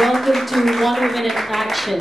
Wonder Woman in Action.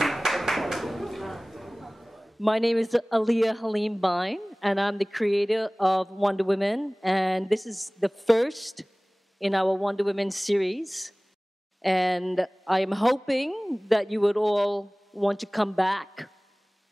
My name is Aliya Hallim-Byne, and I'm the creator of Wonder Women. And this is the first in our Wonder Women series. And I am hoping that you would all want to come back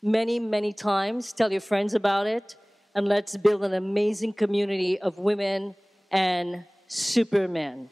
many, many times, tell your friends about it, and let's build an amazing community of women and supermen.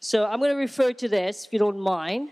So I'm going to refer to this, if you don't mind.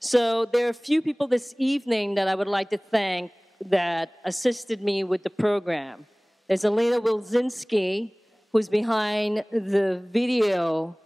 So there are a few people this evening that I would like to thank that assisted me with the program. There's Alina Wilczynski, who's behind the video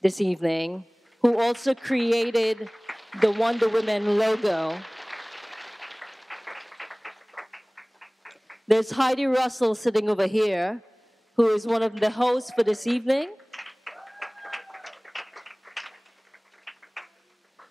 this evening, who also created the Wonder Woman logo. There's Heidi Russell sitting over here, who is one of the hosts for this evening.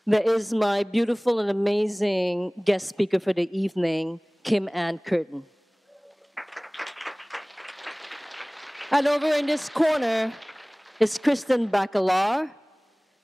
There is my beautiful and amazing guest speaker for the evening, Kim Ann Curtin. And over in this corner is Kristen Bacalar,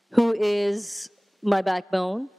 who is my backbone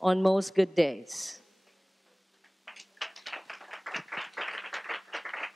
on most good days.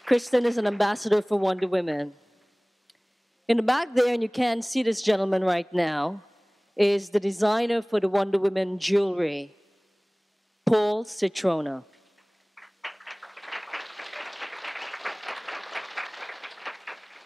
Kristen is an ambassador for Wonder Women. In the back there, and you can't see this gentleman right now, is the designer for the Wonder Woman jewelry, Paul Citrona.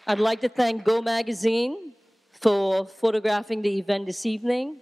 I'd like to thank Go Magazine for photographing the event this evening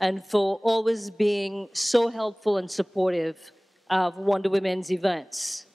and for always being so helpful and supportive of Wonder Women's events.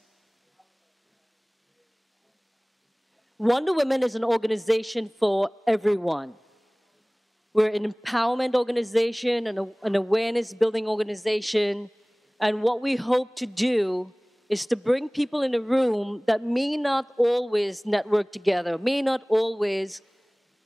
Wonder Women is an organization for everyone. We're an empowerment organization, an, an awareness building organization, and what we hope to do is to bring people in a room that may not always network together, may not always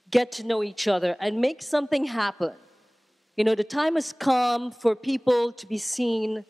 get to know each other, and make something happen. You know, the time has come for people to be seen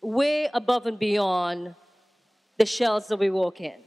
way above and beyond the shells that we walk in.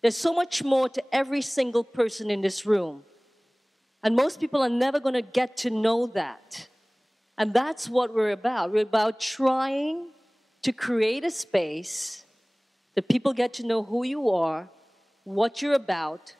There's so much more to every single person in this room. And most people are never going to get to know that. And that's what we're about. We're about trying to create a space that people get to know who you are, what you're about,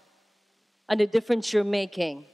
and the difference you're making.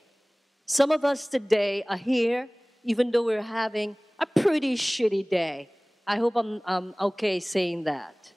Some of us today are here, even though we're having a pretty shitty day. I hope I'm, I'm okay saying that.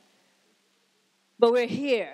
But we're here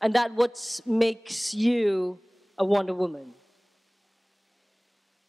and that what makes you a Wonder Woman.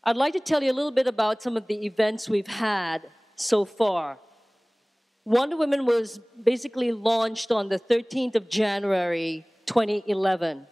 I'd like to tell you a little bit about some of the events we've had so far. Wonder Woman was basically launched on the 13th of January 2011.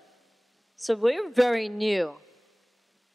So we're very new,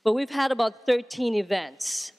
but we've had about 13 events.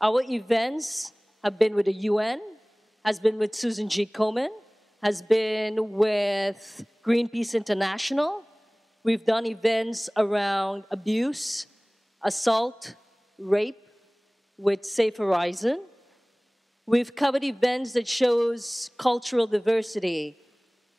Our events have been with the UN, has been with Susan G. Komen, has been with Greenpeace International. We've done events around abuse, assault, rape with Safe Horizon. We've covered events that shows cultural diversity.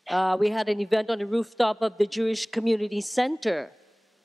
Uh, we had an event on the rooftop of the Jewish Community Center.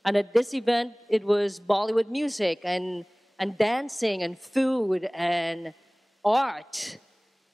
And at this event, it was Bollywood music and, and dancing and food and art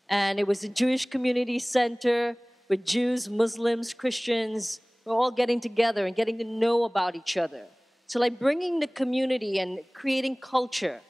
and it was a Jewish community center with Jews, Muslims, Christians, we're all getting together and getting to know about each other. So, like bringing the community and creating culture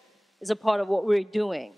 is a part of what we're doing.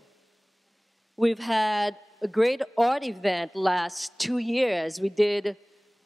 We've had a great art event last two years. We did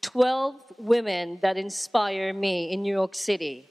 12 women that inspire me in New York City.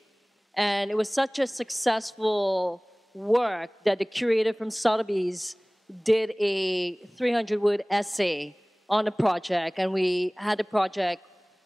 And it was such a successful work that the curator from Sotheby's did a 300 word essay on the project, and we had the project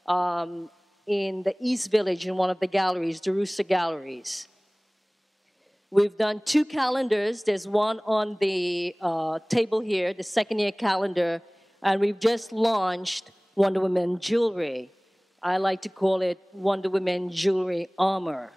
um, in the East Village in one of the galleries, the Rooster Galleries. We've done two calendars. There's one on the uh, table here, the second year calendar, and we've just launched Wonder Woman jewelry. I like to call it Wonder Woman jewelry armor.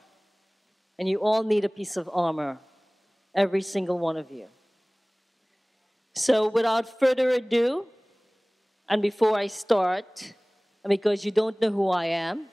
And you all need a piece of armor, every single one of you. So, without further ado, and before I start, because you don't know who I am,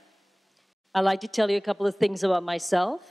I'd like to tell you a couple of things about myself.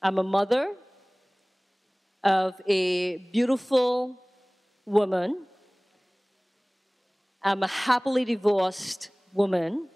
I'm a mother, of a beautiful woman. I'm a happily divorced woman,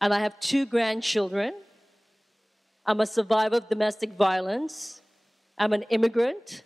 and I have two grandchildren. I'm a survivor of domestic violence. I'm an immigrant.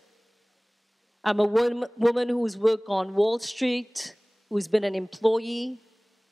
I'm a woman who's worked on Wall Street, who's been an employee,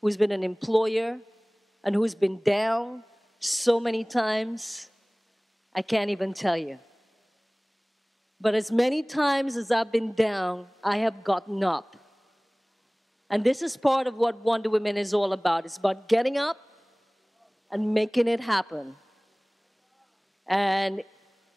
who's been an employer, and who's been down so many times, I can't even tell you. But as many times as I've been down, I have gotten up. And this is part of what Wonder Women is all about. It's about getting up and making it happen. And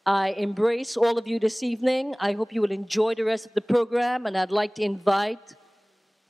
I embrace all of you this evening. I hope you will enjoy the rest of the program, and I'd like to invite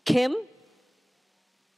Kim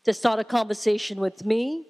to start a conversation with me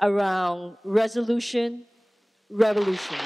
around resolution, revolution.